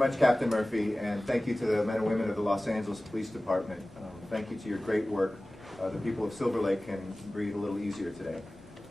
much, Captain Murphy, and thank you to the men and women of the Los Angeles Police Department. Um, thank you to your great work. Uh, the people of Silver Lake can breathe a little easier today.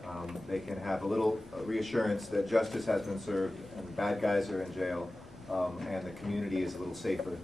Um, they can have a little uh, reassurance that justice has been served and the bad guys are in jail um, and the community is a little safer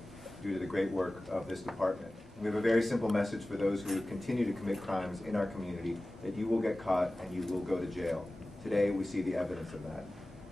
due to the great work of this department. We have a very simple message for those who continue to commit crimes in our community, that you will get caught and you will go to jail. Today, we see the evidence of that.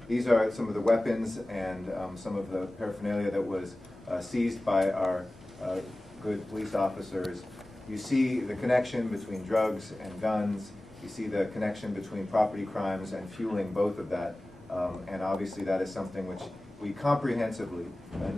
These are some of the weapons and um, some of the paraphernalia that was uh, seized by our uh, good police officers. You see the connection between drugs and guns. You see the connection between property crimes and fueling both of that. Um, and obviously that is something which we comprehensively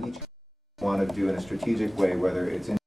each want to do in a strategic way, whether it's in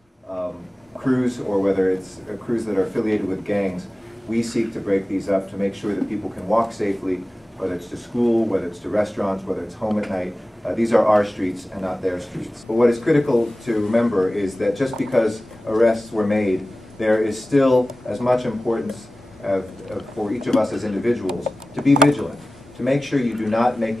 um, crews or whether it's uh, crews that are affiliated with gangs. We seek to break these up to make sure that people can walk safely, whether it's to school, whether it's to restaurants, whether it's home at night. Uh, these are our streets and not their streets. But what is critical to remember is that just because arrests were made, there is still as much importance of, of, for each of us as individuals to be vigilant, to make sure you do not make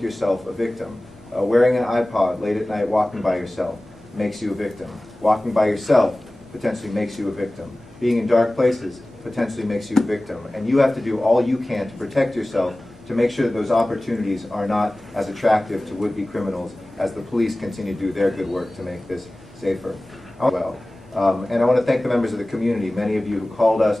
yourself a victim. Uh, wearing an iPod late at night, walking by yourself, makes you a victim. Walking by yourself potentially makes you a victim. Being in dark places potentially makes you a victim. And you have to do all you can to protect yourself to make sure that those opportunities are not as attractive to would-be criminals as the police continue to do their good work to make this safer. Well, um, and I want to thank the members of the community, many of you who called us,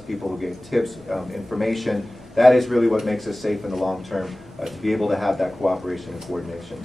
people who gave tips, um, information. That is really what makes us safe in the long term, uh, to be able to have that cooperation and coordination.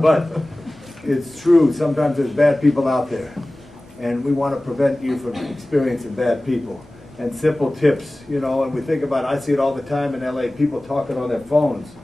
But it's true, sometimes there's bad people out there. And we want to prevent you from experiencing bad people. And simple tips, you know, and we think about, I see it all the time in LA, people talking on their phones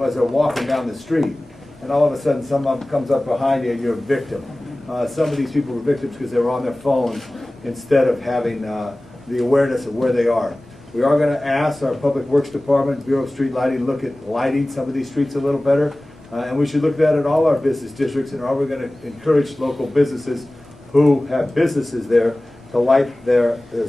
as they're walking down the street. And all of a sudden someone comes up behind you and you're a victim. Uh, some of these people were victims because they were on their phones instead of having uh, the awareness of where they are. We are going to ask our Public Works Department, Bureau of Street Lighting, look at lighting some of these streets a little better. Uh, and we should look at that at all our business districts, and are we going to encourage local businesses who have businesses there to light their, their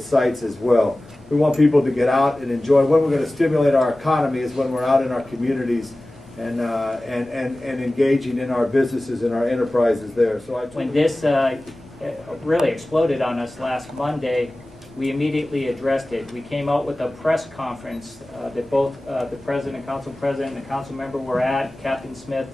sites as well. We want people to get out and enjoy. When we're going to stimulate our economy is when we're out in our communities and, uh, and, and, and engaging in our businesses and our enterprises there. So I when this uh, really exploded on us last Monday, we immediately addressed it. We came out with a press conference uh, that both uh, the president, council president, and the council member were at. Captain Smith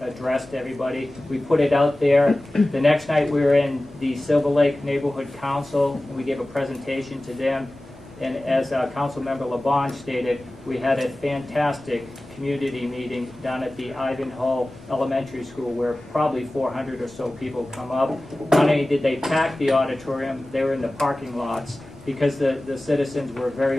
addressed everybody. We put it out there. The next night we were in the Silver Lake Neighborhood Council, and we gave a presentation to them. And as uh, Council Member LaBonge stated, we had a fantastic community meeting down at the Ivanhoe Elementary School where probably 400 or so people come up. Not only did they pack the auditorium, they were in the parking lots because the, the citizens were very,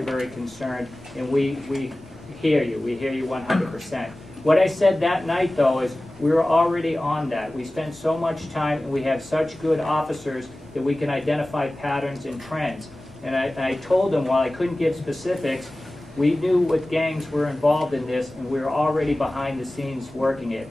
very concerned. And we, we hear you. We hear you 100%. What I said that night, though, is we were already on that. We spent so much time and we have such good officers that we can identify patterns and trends. And I, I told them, while I couldn't give specifics, we knew what gangs were involved in this, and we were already behind the scenes working it.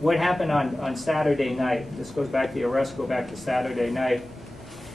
What happened on, on Saturday night, this goes back to the arrest, go back to Saturday night,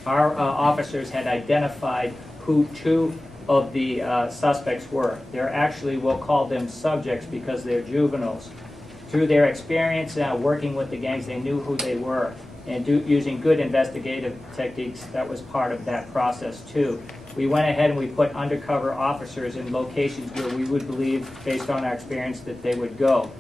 our uh, officers had identified who two of the uh, suspects were. They're actually, we'll call them subjects because they're juveniles. Through their experience uh, working with the gangs, they knew who they were and do, using good investigative techniques, that was part of that process too. We went ahead and we put undercover officers in locations where we would believe, based on our experience, that they would go.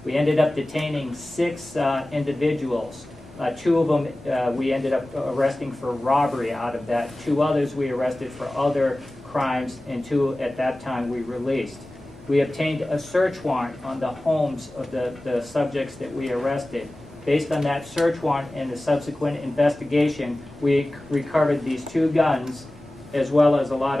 We ended up detaining six uh, individuals. Uh, two of them uh, we ended up arresting for robbery out of that. Two others we arrested for other crimes, and two at that time we released. We obtained a search warrant on the homes of the, the subjects that we arrested. Based on that search warrant and the subsequent investigation, we recovered these two guns as well as a lot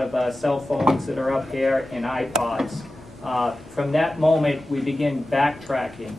of uh, cell phones that are up here and iPods. Uh, from that moment, we begin backtracking.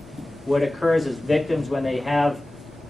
What occurs is victims, when they have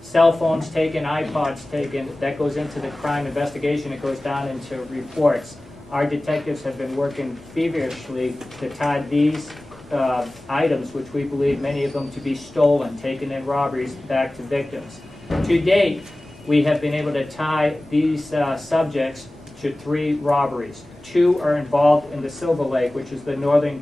cell phones taken, iPods taken, that goes into the crime investigation, it goes down into reports. Our detectives have been working feverishly to tie these uh, items, which we believe many of them to be stolen, taken in robberies, back to victims. To date, we have been able to tie these uh, subjects to three robberies. Two are involved in the Silver Lake, which is the northern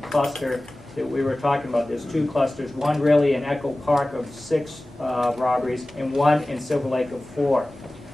cluster that we were talking about. There's two clusters, one really in Echo Park of six uh, robberies, and one in Silver Lake of four.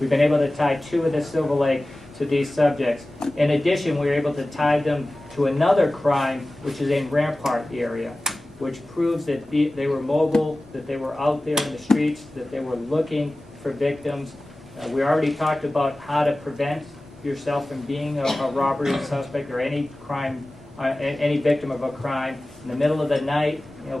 We've been able to tie two of the Silver Lake to these subjects. In addition, we were able to tie them to another crime, which is in Rampart area, which proves that the- they were mobile, that they were out there in the streets, that they were looking for victims. Uh, We already talked about how to prevent yourself from being a a robbery suspect or any crime, uh, any victim of a crime. In the middle of the night, you know,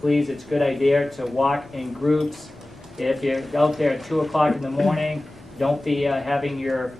please, it's a good idea to walk in groups. If you're out there at two o'clock in the morning, don't be uh, having your,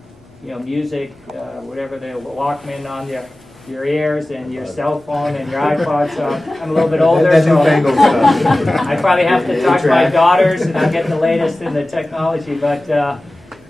you know, music, uh, whatever the Walkman on your, your ears and your cell phone and your iPod. So I'm a little bit older, so. I probably have to talk to my daughters and I'm getting the latest in the technology, but, uh,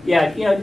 yeah, you know,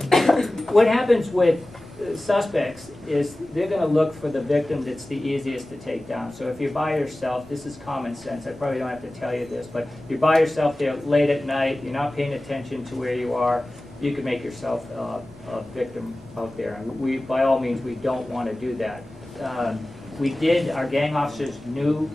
what happens with uh, suspects is they're gonna look for the victim that's the easiest to take down. So if you're by yourself, this is common sense, I probably don't have to tell you this, but you're by yourself there late at night, you're not paying attention to where you are, you can make yourself uh, a victim out there. And we, by all means, we don't wanna do that. Um, We did, our gang officers knew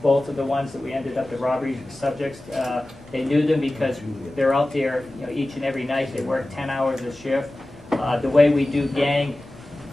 both of the ones that we ended up, the robbery subjects, uh, they knew them because they're out there, you know, each and every night, they work ten hours a shift. Uh, the way we do gang,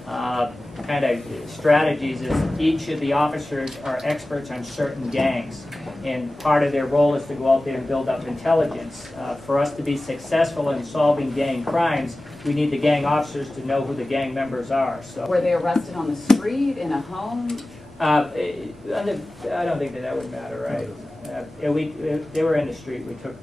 uh, kind of strategies is each of the officers are experts on certain gangs. And part of their role is to go out there and build up intelligence. Uh, for us to be successful in solving gang crimes, we need the gang officers to know who the gang members are, so. Were they arrested on the street, in a home? Uh, eh, I don't think that that would matter, right? Uh, we, eh, they were in the street, we took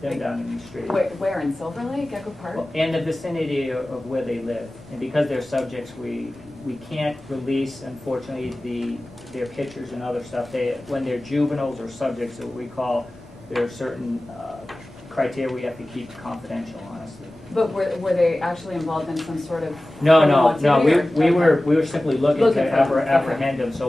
them down in the street. Where, where, in Silver Lake, Echo Park? Well, In the vicinity of of where they live. And because they're subjects, we, we can't release, unfortunately, the, their pictures and other stuff. They, when they're juveniles or subjects, that we call, there are certain uh, criteria we have to keep confidential, honestly. But were, were they actually involved in some sort of? No, no, no, we, we were, we were simply looking Looking to for them, appre- okay. apprehend them, so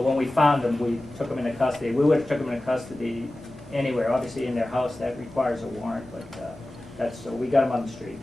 when we found them, we took them into custody. We would have took them into custody anywhere, obviously in their house, that requires a warrant, but, uh, that's, so we got them on the street.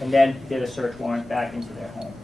And then did a search warrant back into their home.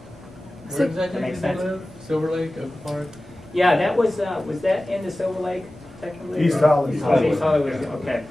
Where exactly Makes do they sense. live? Silver Lake, Oak Park? Yeah, that was, uh, was that in the Silver Lake technically? East or- Hollywood. Oh, East Hollywood, okay.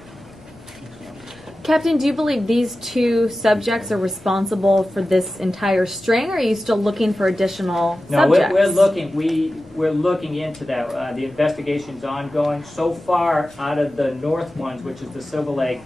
Captain, do you believe these two subjects are responsible for this entire string, or are you still looking for additional No, we're, we're looking, we, we're looking into that. Uh, the investigation's ongoing. So far, out of the north ones, which is the Silver Lake,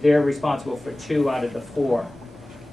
they're responsible for two out of the four.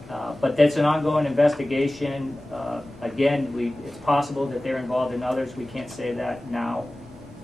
Uh, but that's an ongoing investigation. Uh, again, we, it's possible that they're involved in others. We can't say that now.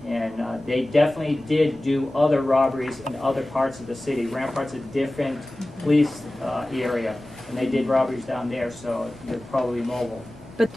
And, uh, they definitely did do other robberies in other parts of the city. Rampart's a different police, uh, area, and they did robberies down there, so they're probably mobile. But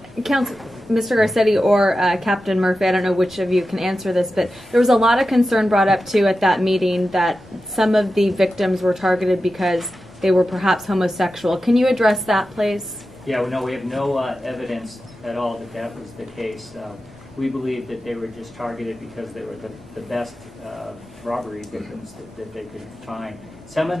Council, Mr. Garcetti or uh, Captain Murphy, I don't know which of you can answer this, but there was a lot of concern brought up too at that meeting that some of the victims were targeted because they were perhaps homosexual. Can you address that, please? Yeah, well, no, we have no uh, evidence at all that that was the case. Uh, We believe that they were just targeted because they were the, the best uh, robbery victims that, that they could find. Some of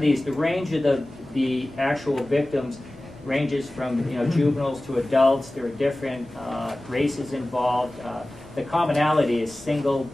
these, the range of the, the actual victims ranges from, you know, juveniles to adults. There are different uh, races involved. Uh, The commonality is single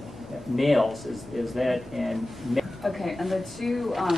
males, is, is that, and Okay, and the two um,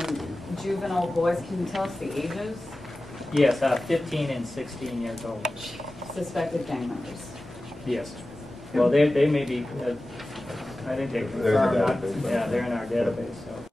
juvenile boys, can you tell us the ages? yes, uh, 15 and 16 years old. Suspected gang members. Yes. Well, they, they may be, uh, I think they They're in the confirmed, not- database. yeah, they're in our database, so.